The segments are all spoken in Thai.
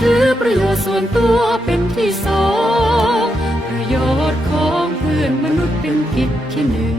ถือประโยชน์ส่วนตัวเป็นที่สอง ประโยชน์ของเพื่อนมนุษย์เป็นกิจที่หนึ่ง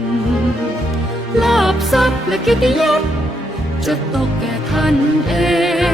ลาบทรัพย์และกิตยศจะตกแก่ท่านเอ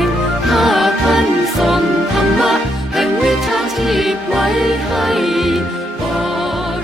ง ถ้าท่านทรงธรรมะแห่งวิชาชีพไว้ให้บ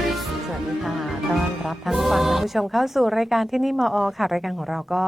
ริสุทธิ์สวัสดีค่ะ ต้อนรับทั้งฟังท่านผู้ชมเข้าสู่รายการที่นี่มอค่ะ รายการของเราก็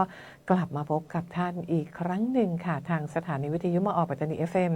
กลับมาพบกับท่านอีกครั้งหนึ่งค่ะ ทางสถานีวิทยุมาออกปัตตานี FM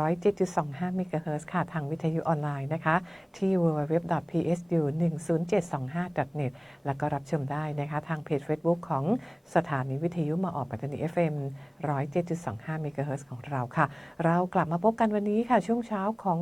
107.25เมกะเฮิรตซ์ค่ะ ทางวิทยุออนไลน์นะคะ ที่ www.psu10725.net แล้วก็รับชมได้นะคะ ทางเพจ Facebook ของสถานีวิทยุมาออกปัตตานี FM 107.25เมกะเฮิรตซ์ของเราค่ะ เรากลับมาพบกันวันนี้ค่ะ ช่วงเช้าของ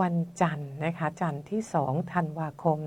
วันจันทร์นะคะ จันทร์ที่ 2 ธันวาคม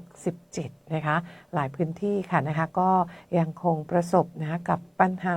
2567 นะคะ หลายพื้นที่ค่ะนะคะ ก็ยังคงประสบนะคะกับปัญหา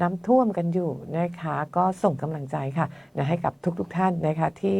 น้ำท่วมกันอยู่นะคะก็ส่งกำลังใจค่ะนะให้กับทุกๆทท่านนะคะที่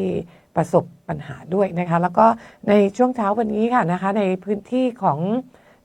ประสบปัญหาด้วยนะคะ แล้วก็ในช่วงเช้าวันนี้ค่ะนะคะในพื้นที่ของ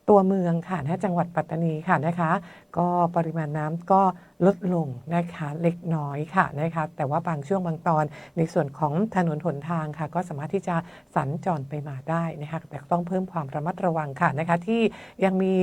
ตัวเมืองค่ะนะจังหวัดปัตตานีค่ะนะคะ ก็ปริมาณน้ำก็ลดลงนะคะเล็กน้อยค่ะนะคะแต่ว่าบางช่วงบางตอนในส่วนของถนนหนทางค่ะ ก็สามารถที่จะสัญจรไปมาได้นะคะแต่ต้องเพิ่มความระมัดระวังค่ะนะคะที่ยังมี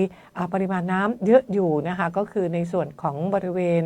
ปริมาณน้ำเยอะอยู่นะคะก็คือในส่วนของบริเวณ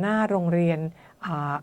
หน้าโรงเรียน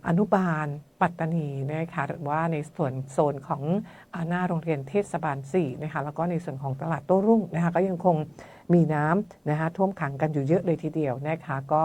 อนุบาลปัตตานีนะคะหรือว่าในส่วนโซนของอหน้าโรงเรียนเทศบาล4นะคะแล้วก็ในส่วนของตลาดโต้รุ่งนะคะก็ยังคง มีน้ำนะคะท่วมขังกันอยู่เยอะเลยทีเดียวนะคะก็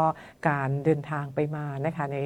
การเดินทางไปมานะคะใน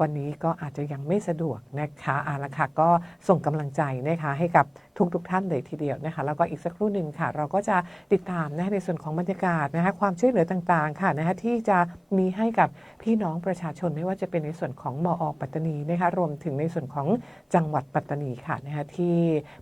วันนี้ก็อาจจะยังไม่สะดวกนะคะอาละค่ะก็ส่งกำลังใจนะคะให้กับทุกๆทท่านเลยทีเดียวนะคะแล้วก็อีกสักครู่หนึ่งค่ะ เราก็จะติดตามนะคะในส่วนของบรรยากาศนะคะความช่วยเหลือต่างๆค่ะนะคะที่จะมีให้กับพี่น้องประชาชนไม่ว่าจะเป็นในส่วนของมอปัตตานีนะคะรวมถึงในส่วนของจังหวัดปัตตานีค่ะนะคะที่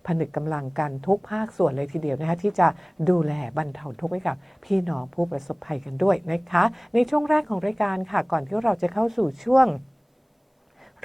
ผนึกกำลังกันทุกภาคส่วนเลยทีเดียวนะคะที่จะดูแลบรรเทาทุกข์ให้กับพี่น้องผู้ประสบภัยกันด้วยนะคะ ในช่วงแรกของรายการค่ะ ก่อนที่เราจะเข้าสู่ช่วง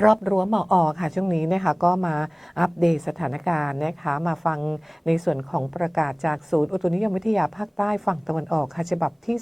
รอบรั้วมออค่ะ ช่วงนี้นะคะก็มาอัปเดตสถานการณ์นะคะ มาฟังในส่วนของประกาศจากศูนย์อุตุนิยมวิทยาภาคใต้ฝั่งตะวันออกค่ะฉบับที่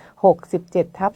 2 67ทับ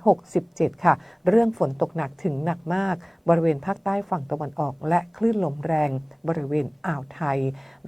2567 ค่ะ เรื่องฝนตกหนักถึงหนักมาก บริเวณภาคใต้ฝั่งตะวันออก และคลื่นลมแรงบริเวณอ่าวไทย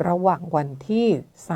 ระหว่างวันที่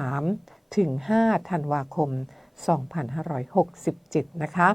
3 ถึง 5 ธันวาคม 2567 นะคะ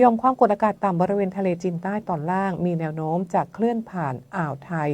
ยอมความกดอากาศต่ำบริเวณทะเลจีนใต้ตอนล่าง มีแนวโน้มจะเคลื่อนผ่านอ่าวไทย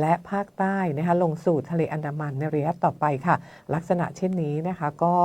และภาคใต้นะคะลงสู่ทะเลอันดามันในระยะต่อไปค่ะ ลักษณะเช่นนี้นะคะก็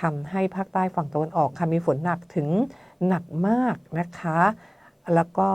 ทำให้ภาคใต้ฝั่งตะวันออกค่ะมีฝนหนักถึงหนักมากนะคะ แล้วก็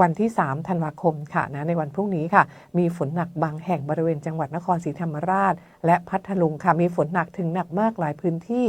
วันที่ 3 ธันวาคมค่ะนะในวันพรุ่งนี้ค่ะ มีฝนหนักบางแห่งบริเวณจังหวัดนครศรีธรรมราช และพัทลุงค่ะ มีฝนหนักถึงหนักมากหลายพื้นที่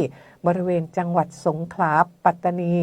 บริเวณจังหวัดสงขลาปัตตานี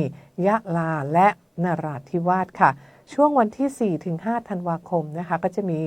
ยะลาและนราธิวาสค่ะช่วงวันที่4-5ธันวาคมนะคะก็จะมี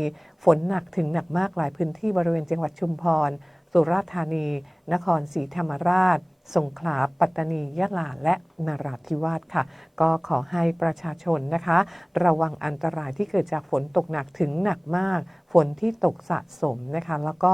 ฝนหนักถึงหนักมากหลายพื้นที่บริเวณจังหวัดชุมพร สุราษฎร์ธานี นครศรีธรรมราช สงขลา ปัตตานี ยะลา และนราธิวาสค่ะ ก็ขอให้ประชาชนนะคะ ระวังอันตรายที่เกิดจากฝนตกหนักถึงหนักมาก ฝนที่ตกสะสมนะคะ แล้วก็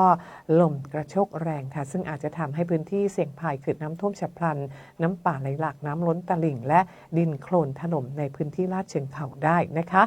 ลมกระโชกแรงค่ะ ซึ่งอาจจะทำให้พื้นที่เสี่ยงภัยเกิดน้ำท่วมฉับพลัน น้ำป่าไหลหลากน้ำล้นตลิ่ง และดินโคลนถล่มในพื้นที่ลาดเชิงเขาได้นะคะ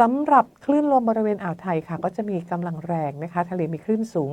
สำหรับคลื่นลมบริเวณอ่าวไทยค่ะ ก็จะมีกำลังแรงนะคะ ทะเลมีคลื่นสูง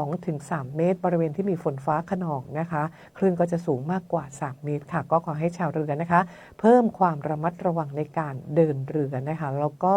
2-3 เมตร บริเวณที่มีฝนฟ้าขนองนะคะ คลื่นก็จะสูงมากกว่า 3 เมตรค่ะ ก็ขอให้ชาวเรือนะคะ เพิ่มความระมัดระวังในการเดินเรือนะคะ แล้วก็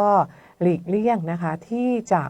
หลีกเลี่ยงนะคะที่จะ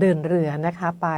เดินเรือนะคะไป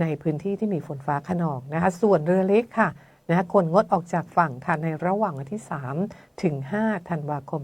ในพื้นที่ที่มีฝนฟ้าขนองนะคะ ส่วนเรือเล็กค่ะ นะคะคนงดออกจากฝั่งค่ะในระหว่างวันที่ 3 ถึง 5 ธันวาคม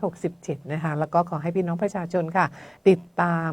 2567 นะคะ แล้วก็ขอให้พี่น้องประชาชนค่ะ ติดตาม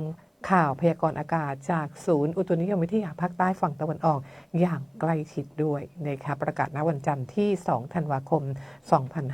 ข่าวพยากรณ์อากาศจากศูนย์อุตุนิยมวิทยาภาคใต้ฝั่งตะวันออกอย่างใกล้ชิดด้วยนะคะประกาศณวันจันทร์ที่ 2 ธันวาคม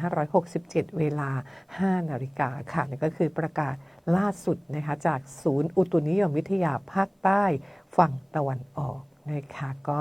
2567 เวลา 5 นาฬิกาค่ะนี่ก็คือประกาศล่าสุดนะคะจากศูนย์อุตุนิยมวิทยาภาคใต้ฝั่งตะวันออก นะคะก็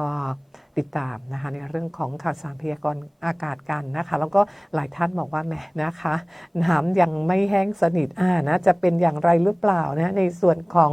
ติดตามนะคะในเรื่องของข่าวสารพยากรณ์อากาศกันนะคะ แล้วก็หลายท่านบอกว่าแหมนะคะน้ำยังไม่แห้งสนิทอ่านะจะเป็นอย่างไรหรือเปล่านะในส่วนของ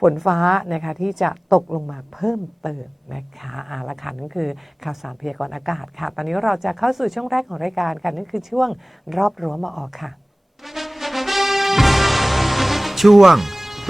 ฝนฟ้านะคะที่จะตกลงมาเพิ่มเติมนะคะอ่าละค่ะนั่นคือข่าวสารพยากรณ์อากาศค่ะ ตอนนี้เราจะเข้าสู่ช่วงแรกของรายการกันนั่นคือช่วงรอบรั้วมาออกค่ะ ช่วง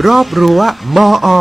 รอบรั้วมอก็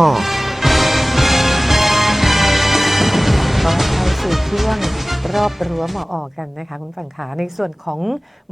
รอบรั้วมออกันนะคะคุณฝั่งขาในส่วนของ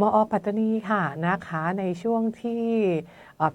มอปัตตานีค่ะนะคะในช่วงที่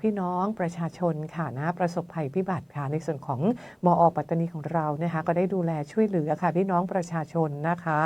พี่น้องประชาชนค่ะนะประสบภัยพิบัติค่ะในส่วนของมอปัตตานีของเรานะคะก็ได้ดูแลช่วยเหลือค่ะพี่น้องประชาชนนะคะ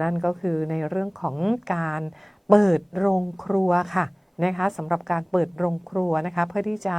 นั่นก็คือในเรื่องของการเปิดโรงครัวค่ะ นะคะสำหรับการเปิดโรงครัวนะคะเพื่อที่จะ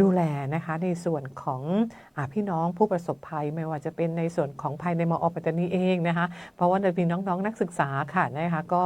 ดูแลนะคะในส่วนของอพี่น้องผู้ประสบภัย ไม่ว่าจะเป็นในส่วนของภายในมอปัตตานีเองนะคะเพราะว่าจะมีน้องๆนนักศึกษาค่ะนะคะก็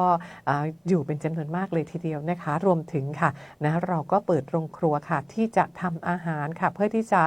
อ่าอยู่เป็นจำนวนมากเลยทีเดียวนะคะรวมถึงค่ะนะเราก็เปิดโรงครัวค่ะที่จะทำอาหารค่ะเพื่อที่จะ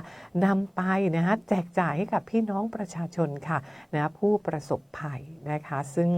นำไปนะคะแจกจ่ายให้กับพี่น้องประชาชนค่ะนะผู้ประสบภัยนะคะซึ่ง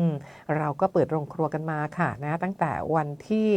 เราก็เปิดโรงครัวกันมาค่ะนะตั้งแต่วันที่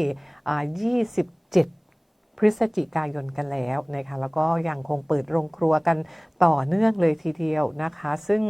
27พฤศจิกายนกันแล้วนะคะแล้วก็ยังคงเปิดโรงครัวกันต่อเนื่องเลยทีเดียวนะคะ ซึ่ง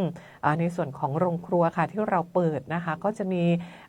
ในส่วนของโรงครัวค่ะที่เราเปิดนะคะก็จะมี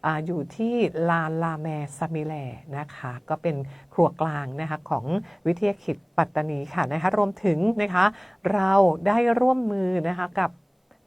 ออยู่ที่ลานลาแมซามิแลนะคะก็เป็นครัวกลางนะคะของวิทยาเขตปัตตานีค่ะนะคะรวมถึงนะคะเราได้ร่วมมือนะคะกับ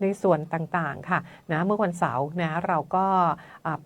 ในส่วนต่างๆค่ะนะเมื่อวันเสาร์นะเราก็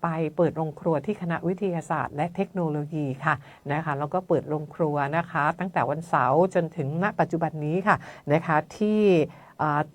ไปเปิดโรงครัวที่คณะวิทยาศาสตร์ และเทคโนโลยีค่ะนะคะแล้วก็เปิดโรงครัวนะคะ ตั้งแต่วันเสาร์จนถึงณปัจจุบันนี้ค่ะนะคะที่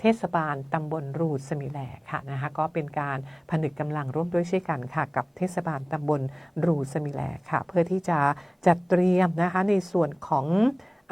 เทศบาลตำบลรูดสมิแลค่ะนะคะก็เป็นการผนึกกำลังร่วมด้วยช่วยกันค่ะ กับเทศบาลตำบลรูดสมิแลค่ะ เพื่อที่จะจัดเตรียมนะคะในส่วนของ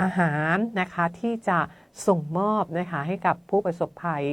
อาหารนะคะที่จะส่งมอบนะคะให้กับผู้ประสบภัย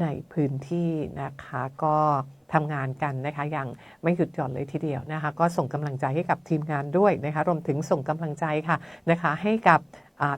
ในพื้นที่นะคะก็ทำงานกันนะคะอย่างไม่หยุดหย่อนเลยทีเดียวนะคะ ก็ส่งกำลังใจให้กับทีมงานด้วยนะคะรวมถึงส่งกำลังใจค่ะนะคะให้กับ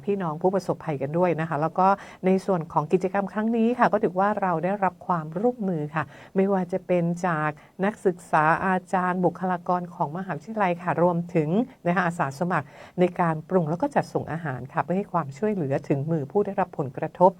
พี่น้องผู้ประสบภัยกันด้วยนะคะ แล้วก็ในส่วนของกิจกรรมครั้งนี้ค่ะ ก็ถือว่าเราได้รับความร่วมมือค่ะ ไม่ว่าจะเป็นจากนักศึกษาอาจารย์ บุคลากรของมหาวิทยาลัยค่ะ รวมถึงนะคะอาสาสมัครในการปรุงแล้วก็จัดส่งอาหารค่ะเพื่อให้ความช่วยเหลือถึงมือผู้ได้รับผลกระทบ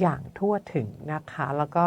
อย่างทั่วถึงนะคะ แล้วก็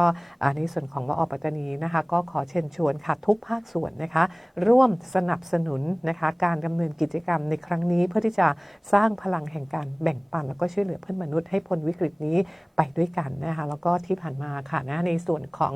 ในส่วนของวอปัตตานีนะคะ ก็ขอเชิญชวนค่ะทุกภาคส่วนนะคะ ร่วมสนับสนุนนะคะ การดำเนินกิจกรรมในครั้งนี้เพื่อที่จะสร้างพลังแห่งการแแบ่งปันแล้วก็ช่วยเหลือเพื่อนมนุษย์ให้พ้นวิกฤตนี้ไปด้วยกันนะคะแล้วก็ที่ผ่านมาค่ะนะในส่วนของ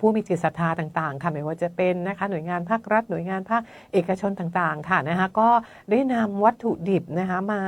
ผู้มีจิตศรัทธาต่างๆค่ะไม่ว่าจะเป็นนะคะหน่วยงานภาครัฐ หน่วยงานภาคเอกชนต่างๆค่ะนะคะก็ได้นำวัตถุดิบนะคะมา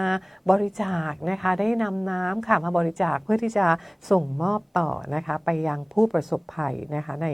บริจาคนะคะได้นำน้ำค่ะมาบริจาคเพื่อที่จะส่งมอบต่อนะคะไปยังผู้ประสบภัยนะคะใน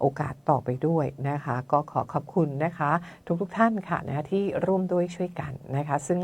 โอกาสต่อไปด้วยนะคะ ก็ขอขอบคุณนะคะทุกๆท่านค่ะนะคะที่ร่วมด้วยช่วยกันนะคะ ซึ่ง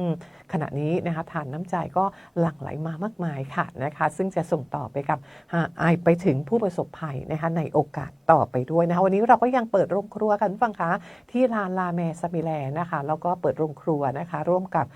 ขณะนี้นะคะฐานน้ำใจก็หลั่งไหลมามากมายค่ะนะคะ ซึ่งจะส่งต่อไปกับอ่าไอไปถึงผู้ประสบภัยนะคะในโอกาสต่อไปด้วยนะคะวันนี้เราก็ยังเปิดโรงครัวกันฟังคะที่ลานลาเมสมิแลนะคะแล้วก็เปิดโรงครัวนะคะ ร่วมกับ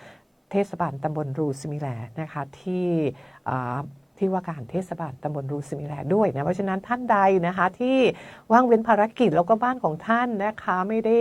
เทศบาลตำบลรูสมิแลนะคะที่ ที่ว่าการเทศบาลตำบลรูสมิแลด้วยนะเพราะฉะนั้นท่านใดนะคะที่ว่างเว้นภารกิจแล้วก็บ้านของท่านนะคะไม่ได้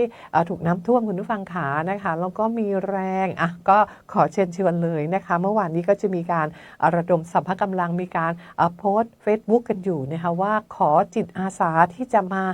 ถูกน้ำท่วมคุณผู้ฟังขานะคะแล้วก็มีแรงอะก็ขอเชิญชวนเลยนะคะ เมื่อวานนี้ก็จะมีการระดมสัพพะกำลังมีการโพสต์เฟซบุ๊กกันอยู่นะคะว่าขอจิตอาสาที่จะมา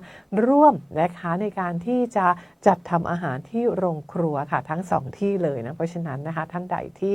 ร่วมนะคะในการที่จะจัดทำอาหารที่โรงครัวค่ะทั้งสองที่เลยนะเพราะฉะนั้นนะคะท่านใดที่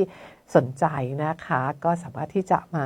สนใจนะคะ ก็สามารถที่จะมา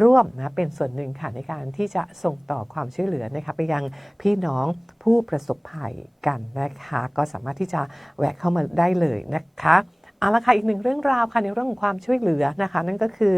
ร่วมนะเป็นส่วนหนึ่งค่ะในการที่จะส่งต่อความช่วยเหลือนะคะไปยังพี่น้องผู้ประสบภัยกันนะคะ ก็สามารถที่จะแวะเข้ามาได้เลยนะคะ เอาละค่ะอีกหนึ่งเรื่องราวค่ะในเรื่องของความช่วยเหลือนะคะ นั่นก็คือ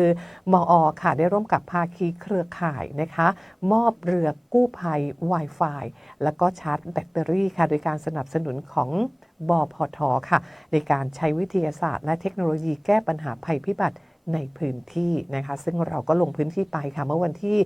มออค่ะได้ร่วมกับภาคีเครือข่ายนะคะ มอบเรือกู้ภัย Wi-Fi แล้วก็ชาร์จแบตเตอรี่ค่ะ โดยการสนับสนุนของบอพทค่ะ ในการใช้วิทยาศาสตร์ และเทคโนโลยีแก้ปัญหาภัยพิบัติในพื้นที่นะคะ ซึ่งเราก็ลงพื้นที่ไปค่ะ เมื่อวันที่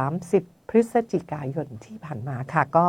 30 ฤศจิกายนที่ผ่านมาค่ะ ก็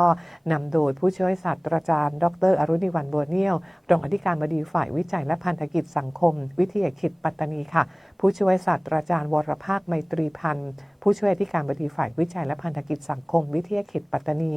นำโดยผู้ช่วยศาสตราจารย์ ดรอรุณิวันบัวเนียวรองอธิการบดีฝ่ายวิจัยและพันธกิจสังคม วิทยาเขตปัตตานีค่ะ ผู้ช่วยศาสตราจารย์วรภาคไมตรีพันธ์ผู้ช่วยอธิการบดีฝ่ายวิจัยและพันธกิจสังคม วิทยาเขตปัตตานี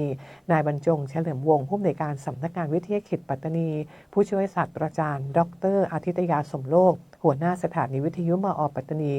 นายบรรจงเฉลิมวงศ์ผู้อำนวยการสำนักงานวิทยาเขตปัตตานี ผู้ช่วยศาสตราจารย์ ดรอาทิตยาสมโลก หัวหน้าสถานีวิทยุมอปัตตานี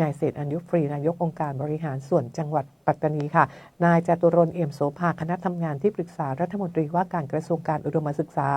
นายเศรษฐ์อัญยุฟรี นายกองค์การบริหารส่วนจังหวัดปัตตานีค่ะ นายจตุรนเอี่ยมโสภาคณะทำงานที่ปรึกษารัฐมนตรีว่าการกระทรวงการอุดมศึกษา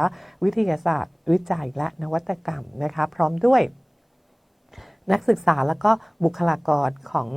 วิทยาศาสตร์ วิจัยและนวัตกรรมนะคะพร้อมด้วย นักศึกษาแล้วก็บุคลากรของ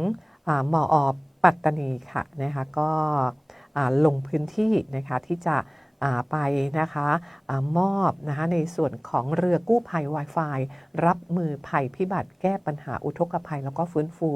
อมอปัตตานีค่ะนะคะก็ลงพื้นที่นะคะที่จะ ไปนะคะอมอบนะคะในส่วนของเรือกู้ภัย Wi-Fi รับมือภัยพิบัติแก้ปัญหาอุทกภัย แล้วก็ฟื้นฟู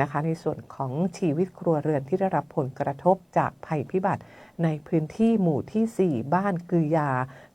นะคะในส่วนของชีวิตครัวเรือนที่ได้รับผลกระทบจากภัยพิบัติ ในพื้นที่หมู่ที่ 4 บ้านกือยา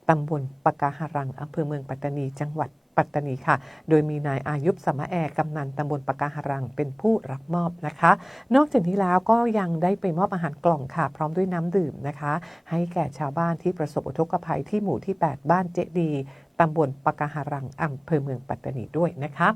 ตำบลปะกาหารังอำเภอเมืองปัตตานีจังหวัด ปัตตานีค่ะ โดยมีนายอายุบสมะแอกำนันตำบลปะกาหารังเป็นผู้รับมอบนะคะ นอกจากนี้แล้วก็ยังได้ไปมอบอาหารกล่องค่ะ พร้อมด้วยน้ำดื่มนะคะ ให้แก่ชาวบ้านที่ประสบอุทกภัยที่หมู่ที่ 8 บ้านเจดีตำบลปะกาหารังอำเภอเมืองปัตตานีด้วยนะคะ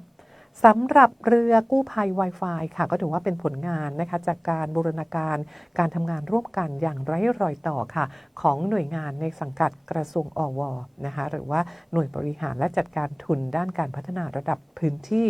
สำหรับเรือกู้ภัย Wi-Fi ค่ะ ก็ถือว่าเป็นผลงานนะคะจากการบูรณาการการทำงานร่วมกันอย่างไร้รอยต่อค่ะ ของหน่วยงานในสังกัดกระทรวงอวนะคะหรือว่าหน่วยบริหารและจัดการทุนด้านการพัฒนาระดับพื้นที่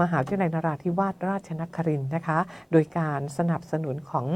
มหาวิทยาลัยนราธิวาสราชนครินนะคะ โดยการสนับสนุนของ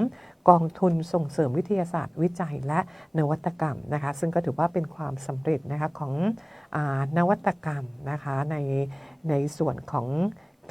กองทุนส่งเสริมวิทยาศาสตร์วิจัยและนวัตกรรมนะคะ ซึ่งก็ถือว่าเป็นความสำเร็จนะคะของ นวัตกรรมนะคะในในส่วนของ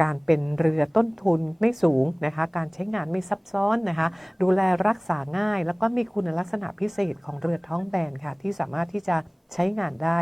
การเป็นเรือต้นทุนไม่สูงนะคะ การใช้งานไม่ซับซ้อนนะคะ ดูแลรักษาง่าย แล้วก็มีคุณลักษณะพิเศษของเรือท้องแบนค่ะ ที่สามารถที่จะ ใช้งานได้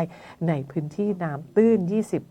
ในพื้นที่น้ำตื้น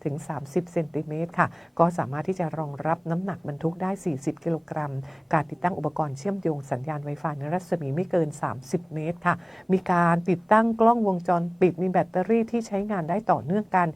20-30 เซนติเมตรค่ะ ก็สามารถที่จะรองรับน้ำหนักบรรทุกได้ 40 กิโลกรัม การติดตั้งอุปกรณ์เชื่อมโยงสัญญาณ Wi-Fi ในรัศมีไม่เกิน 30 เมตรค่ะ มีการติดตั้งกล้องวงจรปิด มีแบตเตอรี่ที่ใช้งานได้ต่อเนื่องกัน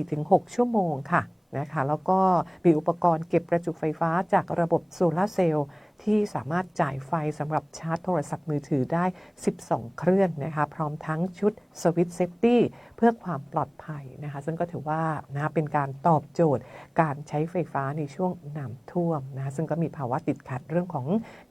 4-6 ชั่วโมงค่ะนะคะแล้วก็มีอุปกรณ์เก็บประจุไฟฟ้าจากระบบโซลาร์เซลล์ ที่สามารถจ่ายไฟสำหรับชาร์จโทรศัพท์มือถือได้ 12 เครื่องนะคะ พร้อมทั้งชุดสวิตเซฟตี้เพื่อความปลอดภัยนะคะ ซึ่งก็ถือว่านะเป็นการตอบโจทย์ การใช้ไฟฟ้าในช่วงน้ำท่วมนะคะซึ่งก็มีภาวะติดขัดเรื่องของ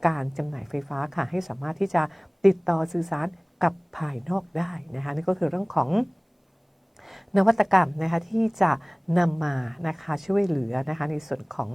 การจำหน่ายไฟฟ้าค่ะ ให้สามารถที่จะติดต่อสื่อสารกับภายนอกได้นะคะนี่ก็คือเรื่องของ นวัตกรรมนะคะที่จะนำมานะคะช่วยเหลือนะคะในส่วนของ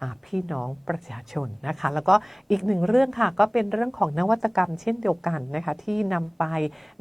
อพี่น้องประชาชนนะคะแล้วก็อีกหนึ่งเรื่องค่ะก็เป็นเรื่องของนวัตกรรมเช่นเดียวกันนะคะที่นำไป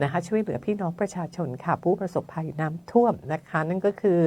นะคะช่วยเหลือพี่น้องประชาชนค่ะผู้ประสบภัยน้ำท่วมนะคะนั่นก็คือ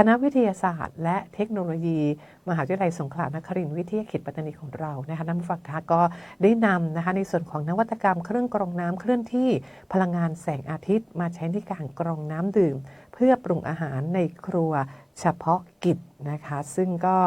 คณะวิทยาศาสตร์ และเทคโนโลยี มหาวิทยาลัยสงขลานครินทร์วิทยาเขตปัตตานีของเรานะคะนักฟังคะก็ได้นำนะคะในส่วนของนวัตกรรมเครื่องกรองน้ำเคลื่อนที่พลังงานแสงอาทิตย์ มาใช้ในการกรองน้ำดื่ม เพื่อปรุงอาหารในครัวเฉพาะกิจนะคะซึ่งก็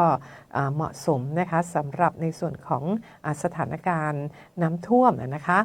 เหมาะสมนะคะสำหรับในส่วนของอสถานการณ์น้ำท่วมนะคะ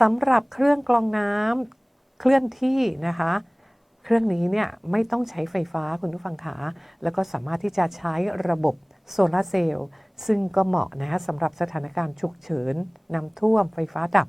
สำหรับเครื่องกรองน้ำเคลื่อนที่นะคะ เครื่องนี้เนี่ยไม่ต้องใช้ไฟฟ้าคุณผู้ฟังขาแล้วก็สามารถที่จะใช้ระบบโซลาเซลล์ซึ่งก็เหมาะนะคะสำหรับสถานการณ์ฉุกเฉินน้ำท่วมไฟฟ้าดับ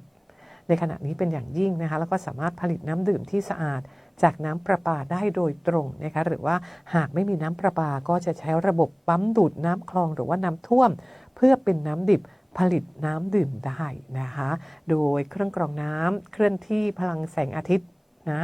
ในขณะนี้เป็นอย่างยิ่งนะคะแล้วก็สามารถผลิตน้ำดื่มที่สะอาด จากน้ำประปาได้โดยตรงนะคะหรือว่าหากไม่มีน้ำประปาก็จะใช้ระบบปั๊มดูดน้ำคลองหรือว่าน้ำท่วม เพื่อเป็นน้ำดิบผลิตน้ำดื่มได้นะคะ โดยเครื่องกรองน้ำเคลื่อนที่พลังแสงอาทิตย์นะ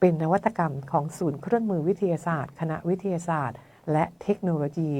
เป็นนวัตกรรมของศูนย์เครื่องมือวิทยาศาสตร์ คณะวิทยาศาสตร์ และเทคโนโลยี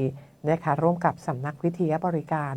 นะคะร่วมกับสำนักวิทยาบริการ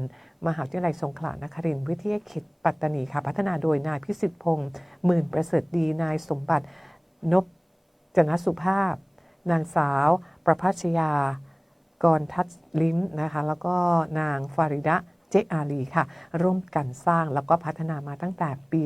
มหาวิทยาลัยสงขลานครินทร์วิทยาเขตปัตตานีค่ะพัฒนาโดยนายพิสิทธิพงศ์หมื่นประเสริฐดีนายสมบัตินพจนสุภาพ นางสาว ประพัชยากรทัศลิ้มนะคะแล้วก็นางฟาริดะ เจอาลีค่ะ ร่วมกันสร้างแล้วก็พัฒนามาตั้งแต่ปี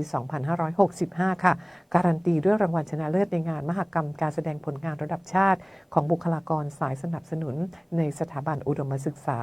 2565 ค่ะ การันตีด้วยรางวัลชนะเลิศในงานมหกรรมการแสดงผลงานระดับชาติ ของบุคลากรสายสนับสนุน ในสถาบันอุดมศึกษา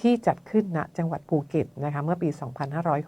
ที่จัดขึ้นณจังหวัดภูเก็ตนะคะเมื่อปี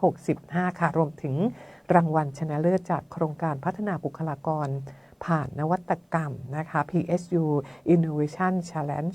2565 ค่ะรวมถึงรางวัลชนะเลิศจากโครงการพัฒนาบุคลากรผ่านนวัตกรรมนะคะ PSU Innovation Challenge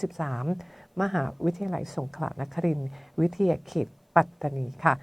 2023 มหาวิทยาลัยสงขลานครินทร์วิทยาเขตปัตตานีค่ะ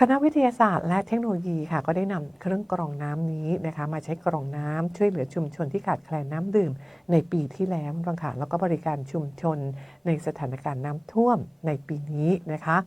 คณะวิทยาศาสตร์และเทคโนโลยีค่ะ ก็ได้นำเครื่องกรองน้ำนี้นะคะ มาใช้กรองน้ำช่วยเหลือชุมชนที่ขาดแคลนน้ำดื่ม ในปีที่แล้วบางค่ะแล้วก็บริการชุมชนในสถานการณ์น้ำท่วมในปีนี้นะคะ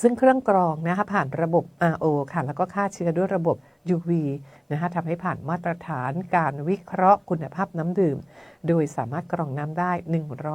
ซึ่งเครื่องกรองนะคะผ่านระบบ RO ค่ะ แล้วก็ฆ่าเชื้อด้วยระบบ UV นะคะทำให้ผ่านมาตรฐานการวิเคราะห์คุณภาพน้ำดื่ม โดยสามารถกรองน้ำได้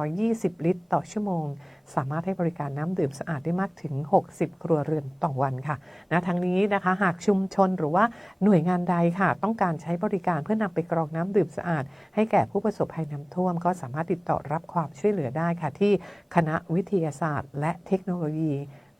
120 ลิตร ต่อชั่วโมง สามารถให้บริการน้ำดื่มสะอาดได้มากถึง 60 ครัวเรือนต่อวันค่ะนะทั้งนี้นะคะหากชุมชนหรือว่าหน่วยงานใดค่ะ ต้องการใช้บริการเพื่อนำไปกรองน้ำดื่มสะอาด ให้แก่ผู้ประสบภัยน้ำท่วม ก็สามารถติดต่อรับความช่วยเหลือได้ค่ะ ที่คณะวิทยาศาสตร์ และเทคโนโลยี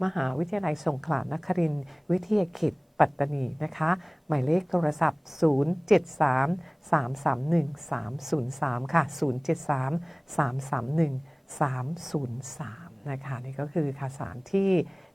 มหาวิทยาลัยสงขลานครินทร์วิทยาเขต ปัตตานีนะคะ หมายเลขโทรศัพท์ 073 331 303 ค่ะ 073 331 303 นะคะนี่ก็คือข่าวสารที่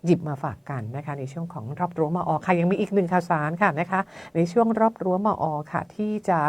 หยิบมาฝากกันนะคะในช่วงของรอบรั้วมอค่ะ ยังมีอีกหนึ่งข่าวสารค่ะนะคะ ในช่วงรอบรั้วมอค่ะ ที่จะ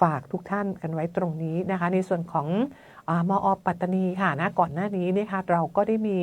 ฝากทุกท่านกันไว้ตรงนี้นะคะ ในส่วนของ มอปัตตานีค่ะนะก่อนหน้านี้นะคะเราก็ได้มี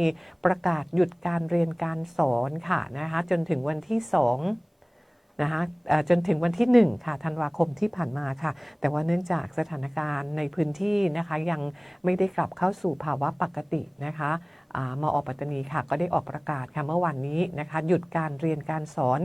ประกาศหยุดการเรียนการสอนค่ะนะคะจนถึงวันที่ 2นะคะจนถึงวันที่ 1 ค่ะธันวาคมที่ผ่านมาค่ะ แต่ว่าเนื่องจากสถานการณ์ในพื้นที่นะคะยังไม่ได้กลับเข้าสู่ภาวะปกตินะคะอมอปัตตานีค่ะ ก็ได้ออกประกาศค่ะเมื่อวันนี้นะคะหยุดการเรียนการสอน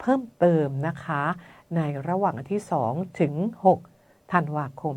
เพิ่มเติมนะคะ ในระหว่างที่ 2 ถึง 6 ธันวาคม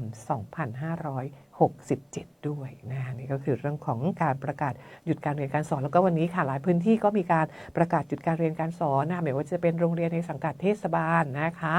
67 ด้วยนะคะนี่ก็คือเรื่องของการประกาศหยุดการเรียนการสอน แล้วก็วันนี้ค่ะหลายพื้นที่ก็มีการประกาศหยุดการเรียนการสอนนะไม่ว่าจะเป็นโรงเรียนในสังกัดเทศบาลนะคะ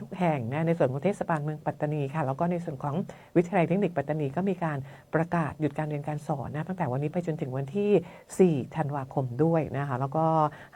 ทุกแห่งนะในส่วนของเทศบาลเมืองปัตตานีค่ะแล้วก็ในส่วนของวิทยาลัยเทคนิคปัตตานีก็มีการประกาศหยุดการเรียนการสอนนะตั้งแต่วันนี้ไปจนถึงวันที่ 4 ธันวาคมด้วยนะคะแล้วก็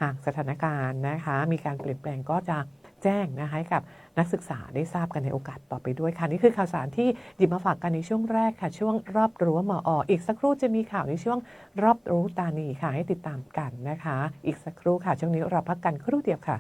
หากสถานการณ์นะคะมีการเปลี่ยนแปลงก็จะแจ้งนะคะให้กับ นักศึกษาได้ทราบกันในโอกาสต่อไปด้วยค่ะนี่คือข่าวสารที่หยิบมาฝากกันในช่วงแรกค่ะ ช่วงรอบรั้วมออีกสักครู่จะมีข่าวในช่วงรอบรู้ตานีค่ะให้ติดตามกันนะคะ อีกสักครู่ค่ะช่วงนี้เราพักกันครู่เดียวค่ะ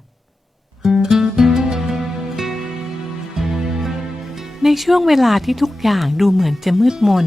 ในช่วงเวลาที่ทุกอย่างดูเหมือนจะมืดมน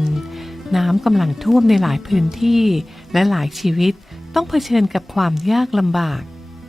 น้ำกำลังท่วมในหลายพื้นที่และหลายชีวิตต้องเผชิญกับความยากลำบาก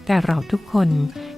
แต่เราทุกคน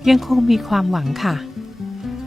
ยังคงมีความหวังค่ะ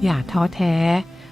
อย่าท้อแท้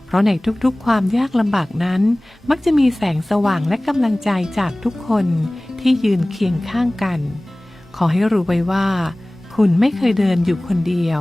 เพราะในทุกๆ ความยากลำบากนั้น มักจะมีแสงสว่างและกำลังใจจากทุกคนที่ยืนเคียงข้างกัน ขอให้รู้ไว้ว่า คุณไม่เคยเดินอยู่คนเดียว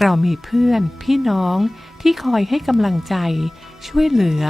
เรามีเพื่อน พี่น้องที่คอยให้กำลังใจ ช่วยเหลือ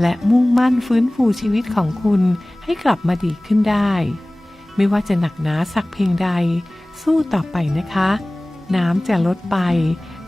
และมุ่งมั่นฟื้นฟูชีวิตของคุณให้กลับมาดีขึ้นได้ ไม่ว่าจะหนักหนาสักเพียงใด สู้ต่อไปนะคะ น้ำจะลดไป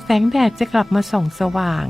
แสงแดดจะกลับมาส่องสว่าง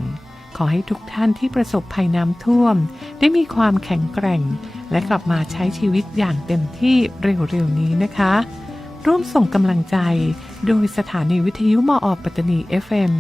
ขอให้ทุกท่านที่ประสบภัยน้ำท่วม ได้มีความแข็งแกร่ง และกลับมาใช้ชีวิตอย่างเต็มที่เร็วๆนี้นะคะ ร่วมส่งกำลังใจ โดยสถานีวิทยุมอปัตตานี FM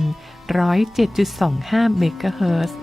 107.25เมกะเฮิร์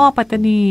อปัตตานี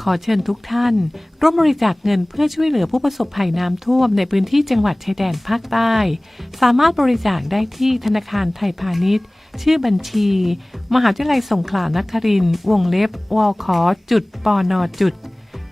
ขอเชิญทุกท่าน ร่วมบริจาคเงินเพื่อช่วยเหลือผู้ประสบภัยน้ำท่วมในพื้นที่จังหวัดชายแดนภาคใต้ สามารถบริจาคได้ที่ธนาคารไทยพาณิชย์ ชื่อบัญชี มหาวิทยาลัยสงขลานครินทร์วงเล็บวคจุดปอนอจุด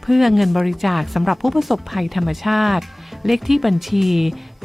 เพื่อเงินบริจาคสำหรับผู้ประสบภัยธรรมชาติ เลขที่บัญชี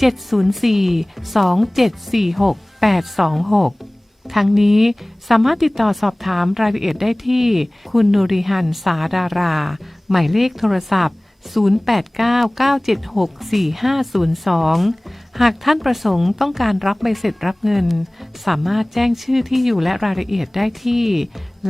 704 2746 826 ทั้งนี้ สามารถติดต่อสอบถามรายละเอียดได้ที่ คุณนูริฮันสาดารา หมายเลขโทรศัพท์ 0899764502 หากท่านประสงค์ต้องการรับใบเสร็จรับเงิน สามารถแจ้งชื่อที่อยู่และรายละเอียดได้ที่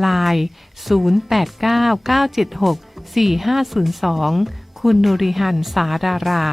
Line 0899764502 คุณนูริฮันสาดารา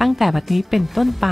ตั้งแต่บัดนี้เป็นต้นไป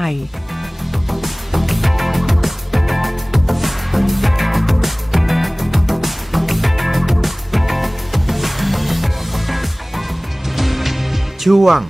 ช่วง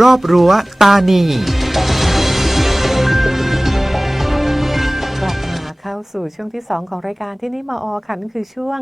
รอบรั้วตานี กลับมาเข้าสู่ช่วงที่ 2 ของรายการที่นี่มาออค่ะนั่นคือช่วง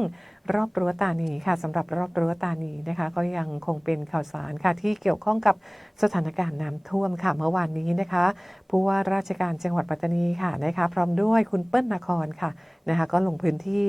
รอบรั้วตานีค่ะสำหรับรอบรั้วตานีนะคะ ก็ยังคงเป็นข่าวสารค่ะที่เกี่ยวข้องกับสถานการณ์น้ำท่วมค่ะเมื่อวานนี้นะคะผู้ว่าราชการจังหวัดปัตตานีค่ะนะคะ พร้อมด้วยคุณเปิ้ลนครค่ะนะคะ ก็ลงพื้นที่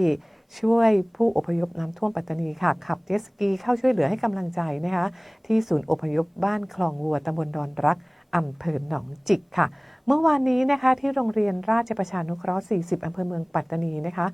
ช่วยผู้อพยพน้ำท่วมปัตตานีค่ะ ขับเจสกีเข้าช่วยเหลือให้กำลังใจนะคะที่ศูนย์อพยพบ้านคลองวัวตำบลดอนรักอำเภอหนองจิกค่ะ เมื่อวานนี้นะคะที่โรงเรียนราชประชานุเคราะห์ 40 อำเภอเมืองปัตตานีนะคะ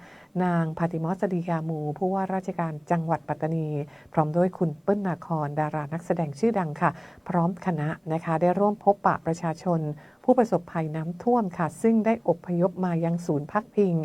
นางพาติมอสดียามู ผู้ว่าราชการจังหวัดปัตตานี พร้อมด้วยคุณเปิ้ลนาคร ดารานักแสดงชื่อดังค่ะ พร้อมคณะนะคะ ได้ร่วมพบปะประชาชน ผู้ประสบภัยน้ำท่วมค่ะ ซึ่งได้อพยพมายังศูนย์พักพิง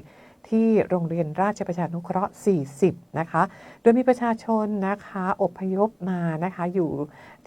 ที่โรงเรียนราชประชานุเคราะห์ 40 นะคะ โดยมีประชาชนนะคะอพยพมานะคะอยู่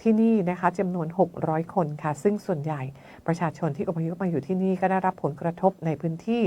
ที่นี่นะคะจำนวน 600 คนค่ะ ซึ่งส่วนใหญ่ประชาชนที่อพยพมาอยู่ที่นี่ก็ได้รับผลกระทบในพื้นที่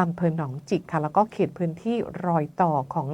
อำเภอหนองจิกค่ะ แล้วก็เขตพื้นที่รอยต่อของ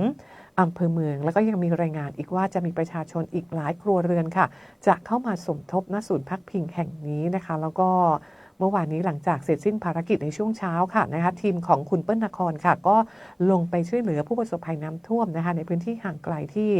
อำเภอเมือง แล้วก็ยังมีรายงานอีกว่าจะมีประชาชนอีกหลายครัวเรือนค่ะ จะเข้ามาสมทบณศูนย์พักพิงแห่งนี้นะคะ แล้วก็ เมื่อวานนี้หลังจากเสร็จสิ้นภารกิจในช่วงเช้าค่ะนะคะทีมของคุณเปิ้ลนครค่ะ ก็ลงไปช่วยเหลือผู้ประสบภัยน้ำท่วมนะคะในพื้นที่ห่างไกลที่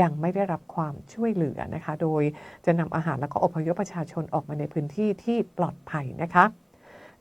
ยังไม่ได้รับความช่วยเหลือนะคะ โดยจะนำอาหารแล้วก็อพยพประชาชนออกมาในพื้นที่ที่ปลอดภัยนะคะ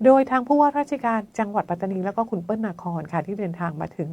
โดยทางผู้ว่าราชการจังหวัดปัตตานีแล้วก็คุณเปิ้ลนาครค่ะที่เดินทางมาถึง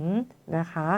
นะคะ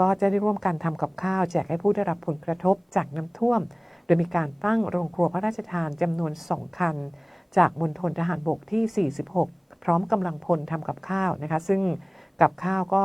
ก็จะได้ร่วมกันทำกับข้าวแจกให้ผู้ได้รับผลกระทบจากน้ำท่วม โดยมีการตั้งโรงครัวพระราชทานจำนวน2คัน จากมณฑลทหารบกที่ 46 พร้อมกำลังพลทำกับข้าวนะคะ ซึ่งกับข้าวก็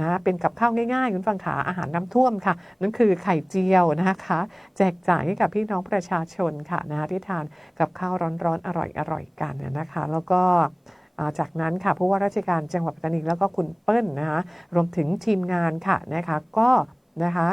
นะเป็นกับข้าวง่ายๆคุณฟังขาอาหารน้ำท่วมค่ะ นั่นคือไข่เจียวนะคะ แจกจ่ายให้กับพี่น้องประชาชนค่ะนะที่ทานกับข้าวร้อนๆอร่อยๆกันนะคะ แล้วก็จากนั้นค่ะผู้ว่าราชการจังหวัดปัตตานีแล้วก็คุณเปิ้ลนะคะรวมถึงทีมงานค่ะนะคะก็นะคะ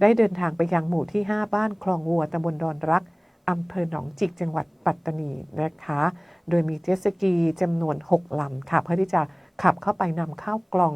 ได้เดินทางไปยังหมู่ที่ 5 บ้านคลองวัวตำบลดอนรัก อำเภอหนองจิกจังหวัดปัตตานีนะคะ โดยมีเจสกีจำนวน 6ลำค่ะ เพื่อที่จะขับเข้าไปนำข้าวกล่อง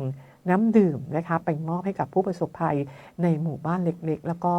น้ำดื่มนะคะ ไปมอบให้กับผู้ประสบภัยในหมู่บ้านเล็กๆ แล้วก็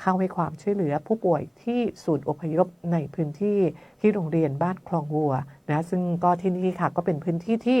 เข้าให้ความช่วยเหลือผู้ป่วยที่ศูนย์อพยพในพื้นที่ที่โรงเรียนบ้านคลองวัวนะซึ่งก็ที่นี่ค่ะก็เป็นพื้นที่ที่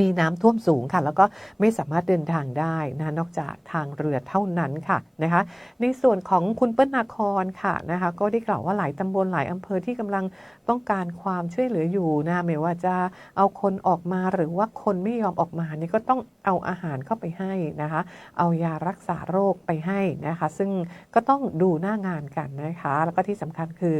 มีน้ำท่วมสูงค่ะ แล้วก็ไม่สามารถเดินทางได้นะนอกจากทางเรือเท่านั้นค่ะนะคะ ในส่วนของคุณเปิ้ลนาครค่ะนะคะ ก็ได้กล่าวว่าหลายตำบลหลายอำเภอที่กำลังต้องการความช่วยเหลืออยู่นะไม่ว่าจะเอาคนออกมาหรือว่าคนไม่ยอมออกมานี่ก็ต้องเอาอาหารเข้าไปให้นะคะ เอายารักษาโรคไปให้นะคะ ซึ่งก็ต้องดูหน้างานกันนะคะ แล้วก็ที่สำคัญคือ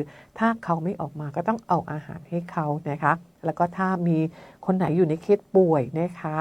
ถ้าเขาไม่ออกมาก็ต้องเอาอาหารให้เขานะคะ แล้วก็ถ้ามีคนไหนอยู่ในเคสป่วยนะคะ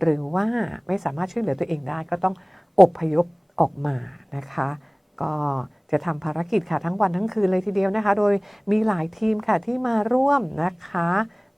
หรือว่าไม่สามารถช่วยเหลือตัวเองได้ ก็ต้องอบพยพออกมานะคะ ก็จะทำภารกิจค่ะทั้งวันทั้งคืนเลยทีเดียวนะคะ โดยมีหลายทีมค่ะที่มาร่วมนะคะ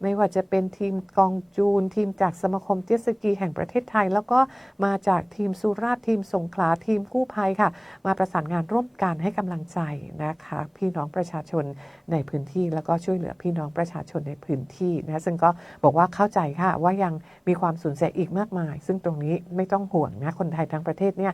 ไม่ว่าจะเป็นทีมกองจูน ทีมจากสมาคมเจสกีแห่งประเทศไทย แล้วก็มาจากทีมสุราษฎร์ทีมสงขลาทีมกู้ภัยค่ะ มาประสานงานร่วมกันให้กำลังใจนะคะ พี่น้องประชาชนในพื้นที่แล้วก็ช่วยเหลือพี่น้องประชาชนในพื้นที่นะซึ่งก็บอกว่าเข้าใจค่ะว่ายังมีความสูญเสียอีกมากมาย ซึ่งตรงนี้ไม่ต้องห่วงนะคนไทยทั้งประเทศเนี่ย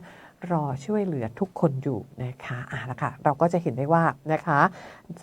รอช่วยเหลือทุกคนอยู่นะคะอะละค่ะเราก็จะเห็นได้ว่านะคะ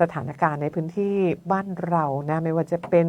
สถานการณ์ในพื้นที่บ้านเรานะไม่ว่าจะเป็น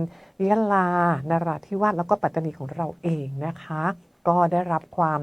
ยะลานราธิวาสแล้วก็ปัตตานีของเราเองนะคะ ก็ได้รับความ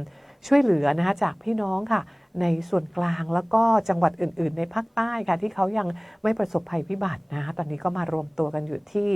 ช่วยเหลือนะคะจากพี่น้องค่ะ ในส่วนกลางแล้วก็จังหวัดอื่น ๆ ในภาคใต้ค่ะ ที่เขายังไม่ประสบภัยพิบัตินะคะตอนนี้ก็มารวมตัวกันอยู่ที่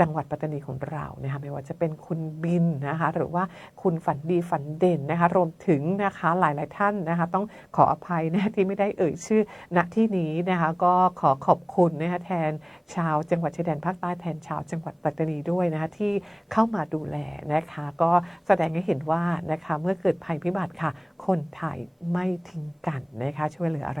จังหวัดปัตตานีของเรานะคะไม่ว่าจะเป็นคุณบินนะคะหรือว่าคุณฝันดีฝันเด่นนะคะรวมถึงนะคะหลายๆท่านนะคะต้องขออภัยนะที่ไม่ได้เอ่ยชื่อณที่นี้นะคะก็ขอขอบคุณนะคะแทนชาวจังหวัดชายแดนภาคใต้แทนชาวจังหวัดปัตตานีด้วยนะคะที่เข้ามาดูแลนะคะก็แสดงให้เห็นว่านะคะเมื่อเกิดภัยพิบัติค่ะ คนไทยไม่ทิ้งกันนะคะช่วยเหลืออะไร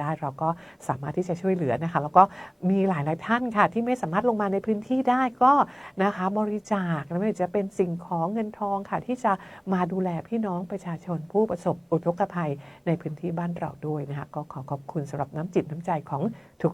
ได้เราก็สามารถที่จะช่วยเหลือนะคะแล้วก็มีหลายๆท่านค่ะที่ไม่สามารถลงมาในพื้นที่ได้ก็นะคะบริจาคไม่ว่าจะเป็นสิ่งของเงินทองค่ะที่จะมาดูแลพี่น้องประชาชนผู้ประสบอุทกภัยในพื้นที่บ้านเราด้วยนะคะก็ขอขอบคุณสำหรับน้ำจิตน้ำใจของ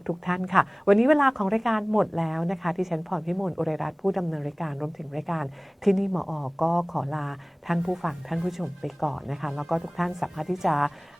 ทุกๆท่านค่ะ วันนี้เวลาของรายการหมดแล้วนะคะที่ฉันพรพิมลอุรรัตน์ผู้ดำเนินรายการรวมถึงรายการที่นี่หมออก็ขอลาท่านผู้ฟังท่านผู้ชมไปก่อนนะคะแล้วก็ทุกท่านสามารถที่จะ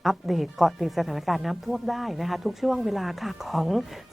อัปเดตเกาะติดสถานการณ์น้ำท่วมได้นะคะ ทุกช่วงเวลาค่ะของ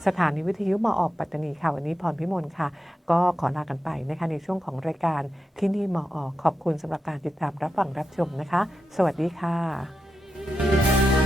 สถานีวิทยุมออกปัตตานีค่ะ วันนี้พรพิมลค่ะ ก็ขอลากันไปนะคะในช่วงของรายการที่นี่มออขอบคุณสำหรับการติดตามรับฟังรับชมนะคะ สวัสดีค่ะ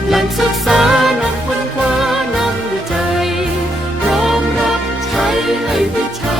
หล่งศึกษานำค้นคว้านำวิจัยพร้อมรับใช้ให้วิชา